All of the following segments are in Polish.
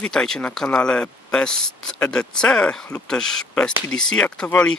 Witajcie na kanale Best EDC lub też Best PDC jak to woli.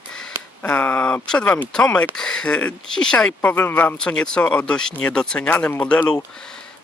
Przed Wami Tomek. E, Dzisiaj powiem Wam co nieco o dość niedocenianym modelu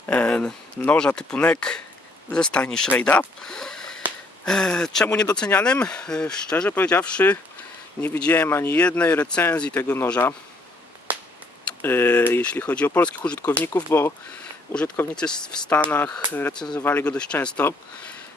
e, noża typu NEC ze stajni Schreida. E, Czemu niedocenianym? Szczerze powiedziawszy nie widziałem ani jednej recenzji tego noża jeśli chodzi o polskich użytkowników, bo użytkownicy w Stanach recenzowali go dość często.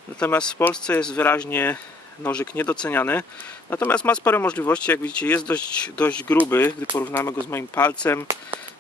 Natomiast w Polsce jest wyraźnie nożyk niedoceniany. Natomiast ma spore możliwości, jak widzicie jest dość, dość gruby. Gdy porównamy go z moim palcem,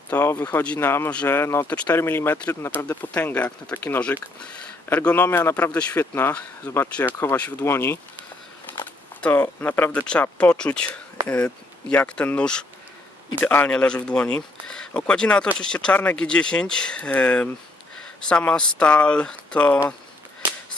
to wychodzi nam, że no te 4 mm to naprawdę potęga jak na taki nożyk. Ergonomia naprawdę świetna. Zobaczcie jak chowa się w dłoni. To naprawdę trzeba poczuć e, jak ten nóż idealnie leży w dłoni. Okładzina to oczywiście czarne G10. em, Sama stal to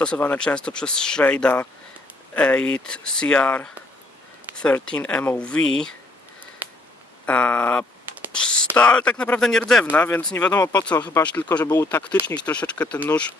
stosowane często przez Schreida 8 CR 13 MOV. A stal tak naprawdę nierdzewna, więc nie wiadomo po co, chyba tylko, żeby utaktycznić troszeczkę ten nóż.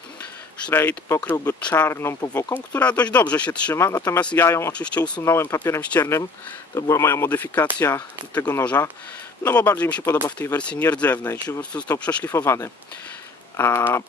Schrade pokrył go czarną powłoką, która dość dobrze się trzyma, natomiast ja ją oczywiście usunąłem papierem ściernym. To była moja modyfikacja tego noża. No bo bardziej mi się podoba w tej wersji nierdzewnej, czyli po prostu został przeszlifowany. A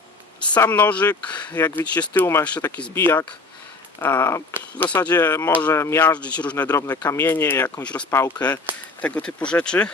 sam nożyk, jak widzicie z tyłu ma jeszcze taki zbijak. W zasadzie może miażdżyć różne drobne kamienie, jakąś rozpałkę, tego typu rzeczy.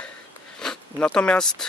Natomiast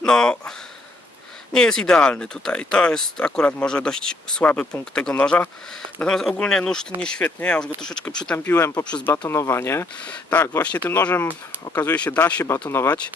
no nie jest idealny tutaj. To jest akurat może dość słaby punkt tego noża. Natomiast ogólnie nóż tnie świetnie. Ja już go troszeczkę przytępiłem poprzez batonowanie. Tak, właśnie tym nożem okazuje się da się batonować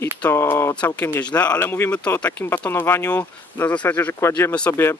i to całkiem nieźle, ale mówimy to o takim batonowaniu na zasadzie, że kładziemy sobie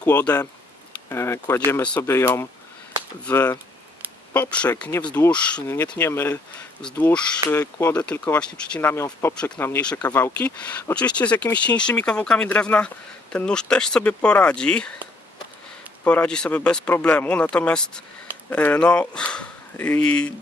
kłodę, e, kładziemy sobie ją w poprzek, nie wzdłuż, nie tniemy wzdłuż e, kłodę, tylko właśnie przecinamy ją w poprzek na mniejsze kawałki. Oczywiście z jakimiś cieńszymi kawałkami drewna ten nóż też sobie poradzi. Poradzi sobie bez problemu, natomiast e, no i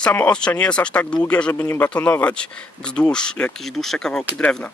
samo ostrze nie jest aż tak długie, żeby nim batonować wzdłuż jakieś dłuższe kawałki drewna.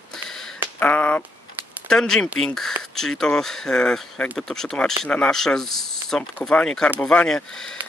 A ten jimping, czyli to e, jakby to przetłumaczyć na nasze ząbkowanie, karbowanie,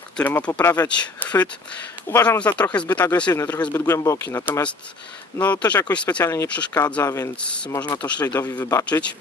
które ma poprawiać chwyt, uważam za trochę zbyt agresywny, trochę zbyt głęboki, natomiast no też jakoś specjalnie nie przeszkadza, więc można to Schrade'owi wybaczyć.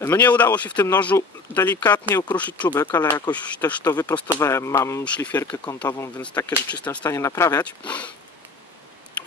Mnie udało się w tym nożu delikatnie ukruszyć czubek, ale jakoś też to wyprostowałem. Mam szlifierkę kątową, więc takie rzeczy jestem w stanie naprawiać.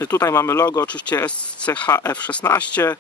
Tutaj mamy logo oczywiście SCHF16.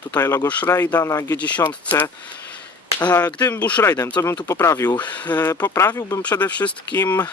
Tutaj logo Schreida na G10. E, Gdybym był Schreidem, co bym tu poprawił? E, Poprawiłbym przede wszystkim e,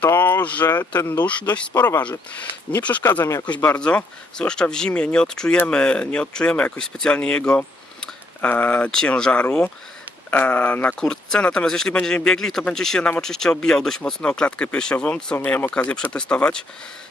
to, że ten nóż dość sporo waży. Nie przeszkadza mi jakoś bardzo, zwłaszcza w zimie nie odczujemy, nie odczujemy jakoś specjalnie jego e, ciężaru e, na kurtce. Natomiast jeśli będziemy biegli, to będzie się nam oczywiście obijał dość mocno o klatkę piersiową, co miałem okazję przetestować.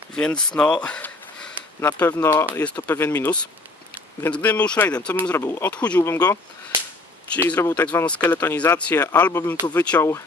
Więc no, na pewno jest to pewien minus. Więc gdybym był Schreidem, co bym zrobił? Odchudziłbym go, czyli zrobił tak zwaną skeletonizację, albo bym tu wyciął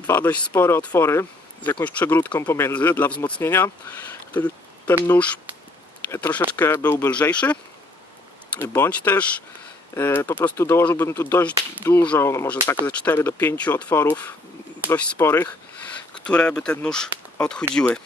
dwa dość spore otwory z jakąś przegródką pomiędzy dla wzmocnienia. Wtedy ten nóż troszeczkę byłby lżejszy, bądź też po prostu dołożyłbym tu dość dużo, no może tak ze 4 do 5 otworów, dość sporych, które by ten nóż odchudziły.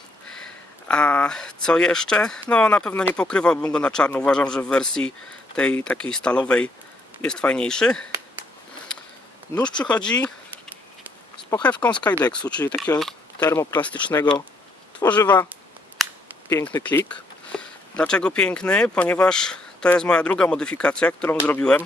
A co jeszcze? No na pewno nie pokrywałbym go na czarno. Uważam, że w wersji tej takiej stalowej jest fajniejszy. Nóż przychodzi z pochewką Skydexu, czyli takiego termoplastycznego tworzywa. Piękny klik. Dlaczego piękny? Ponieważ to jest moja druga modyfikacja, którą zrobiłem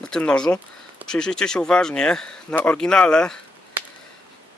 na tym nożu. Przyjrzyjcie się uważnie. Na oryginale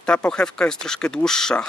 ta pochewka jest troszkę dłuższa.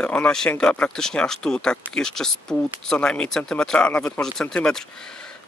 Yy, Ona sięga praktycznie aż tu, tak jeszcze z pół co najmniej centymetra, a nawet może centymetr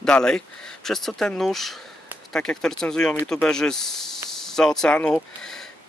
dalej. Przez co ten nóż, tak jak to recenzują youtuberzy z oceanu,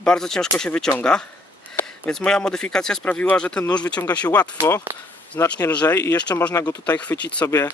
bardzo ciężko się wyciąga. Więc moja modyfikacja sprawiła, że ten nóż wyciąga się łatwo, znacznie lżej i jeszcze można go tutaj chwycić sobie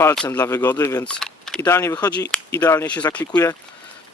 palcem dla wygody, więc idealnie wychodzi, idealnie się zaklikuje.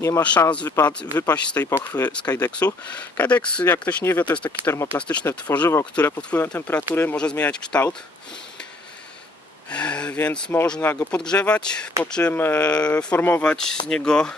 Nie ma szans wypad, wypaść z tej pochwy Skydexu. Kydex, jak ktoś nie wie, to jest takie termoplastyczne tworzywo, które pod wpływem temperatury może zmieniać kształt. E, Więc można go podgrzewać, po czym e, formować z niego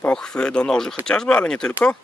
pochwy do noży chociażby, ale nie tylko.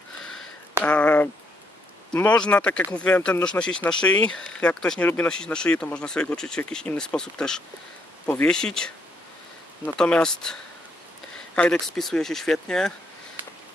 Można, tak jak mówiłem, ten nóż nosić na szyi. Jak ktoś nie lubi nosić na szyi, to można sobie go oczywiście w jakiś inny sposób też powiesić. Natomiast Kydex spisuje się świetnie.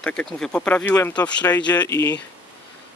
Tak jak mówię, poprawiłem to w Shrade'zie i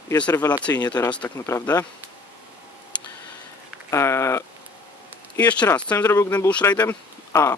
jest rewelacyjnie teraz tak naprawdę. Eee, I jeszcze raz, co bym zrobił, gdybym był Shrade'em? A,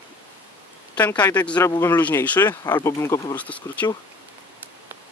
ten Kydex zrobiłbym luźniejszy, albo bym go po prostu skrócił.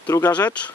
Druga rzecz,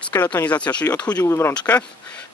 skeletonizacja, czyli odchudziłbym rączkę.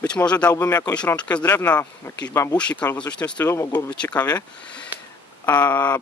Być może dałbym jakąś rączkę z drewna, jakiś bambusik albo coś w tym stylu, mogłoby być ciekawie. A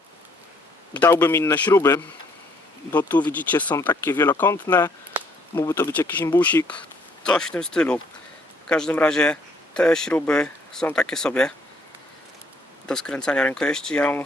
dałbym inne śruby, bo tu widzicie są takie wielokątne. Mógłby to być jakiś imbusik, coś w tym stylu. W każdym razie te śruby są takie sobie do skręcania rękojeści. Ja ją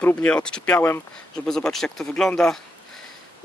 próbnie odczepiałem, żeby zobaczyć jak to wygląda.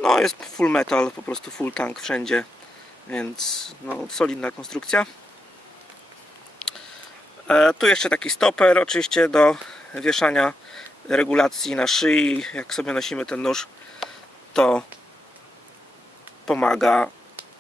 No jest full metal, po prostu full tank wszędzie, więc no, solidna konstrukcja. E, tu jeszcze taki stoper oczywiście do wieszania regulacji na szyi. Jak sobie nosimy ten nóż, to pomaga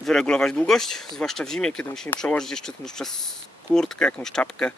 wyregulować długość, zwłaszcza w zimie, kiedy musimy przełożyć jeszcze ten nóż przez kurtkę, jakąś czapkę.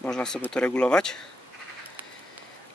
Można sobie to regulować.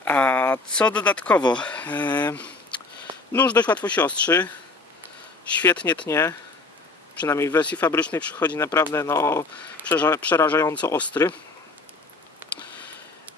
A co dodatkowo? E, Nóż dość łatwo się ostrzy. Świetnie tnie. Przynajmniej w wersji fabrycznej przychodzi naprawdę no, przeraża- przerażająco ostry.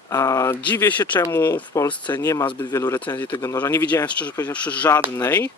A dziwię się czemu w Polsce nie ma zbyt wielu recenzji tego noża. Nie widziałem szczerze powiedziawszy żadnej.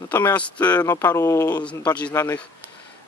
Natomiast e, no, paru bardziej znanych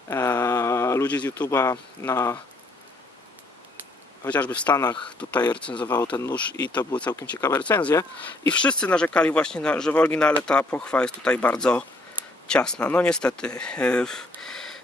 e, ludzi z YouTube'a na chociażby w Stanach tutaj recenzowało ten nóż i to były całkiem ciekawe recenzje. I wszyscy narzekali właśnie, na, że w oryginale ta pochwa jest tutaj bardzo ciasna. No niestety. e,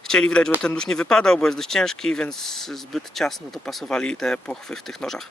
Chcieli widać, żeby ten nóż nie wypadał, bo jest dość ciężki, więc zbyt ciasno dopasowali te pochwy w tych nożach.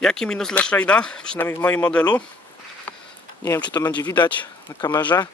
Jaki minus dla Schrade'a? Przynajmniej w moim modelu. Nie wiem, czy to będzie widać na kamerze.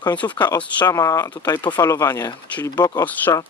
Końcówka ostrza ma tutaj pofalowanie, czyli bok ostrza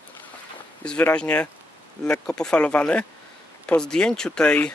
jest wyraźnie lekko pofalowany. Po zdjęciu tej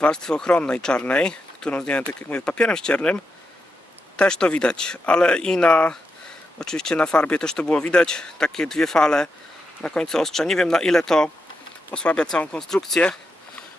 warstwy ochronnej czarnej, którą zdjąłem tak jak mówię papierem ściernym, też to widać, ale i na oczywiście na farbie też to było widać, takie dwie fale na końcu ostrza. Nie wiem na ile to osłabia całą konstrukcję.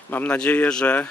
Mam nadzieję, że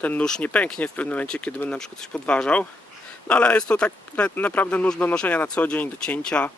ten nóż nie pęknie w pewnym momencie, kiedy będę na przykład coś podważał. No ale jest to tak na- naprawdę nóż do noszenia na co dzień, do cięcia,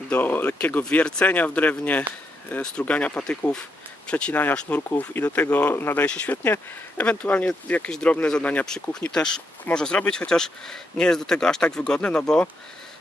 do lekkiego wiercenia w drewnie, e, strugania patyków, przecinania sznurków i do tego nadaje się świetnie. Ewentualnie jakieś drobne zadania przy kuchni też może zrobić, chociaż nie jest do tego aż tak wygodny, no bo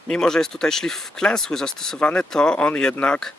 mimo, że jest tutaj szlif klęsły zastosowany, to on jednak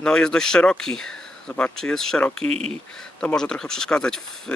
no, jest dość szeroki. Zobaczcie, jest szeroki i to może trochę przeszkadzać w,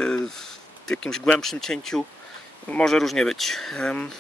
w jakimś głębszym cięciu. Może różnie być. Em,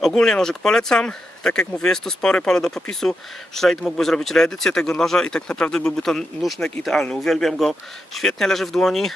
Ogólnie nożyk polecam. Tak jak mówię, jest tu spore pole do popisu. Schrade mógłby zrobić reedycję tego noża i tak naprawdę byłby to nóżnek idealny. Uwielbiam go. Świetnie leży w dłoni.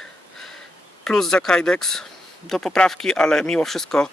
Plus za Kydex do poprawki, ale mimo wszystko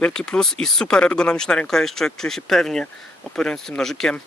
wielki plus i super ergonomiczna rękojeść. Człowiek czuje się pewnie operując tym nożykiem.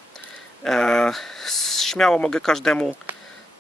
Eee, śmiało mogę każdemu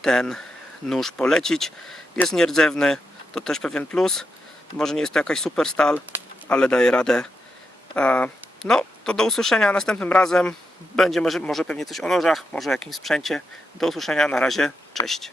ten nóż polecić. Jest nierdzewny, to też pewien plus. Może nie jest to jakaś super stal, ale daje radę. E, No, to do usłyszenia następnym razem. Będzie może, może pewnie coś o nożach, może o jakimś sprzęcie. Do usłyszenia, na razie, cześć.